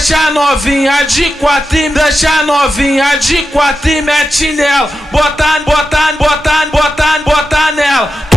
deixa novinha de quatro e deixa novinha de quatro e mete nela. botar, botar, botar, botar, botar nela.